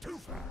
Too fast.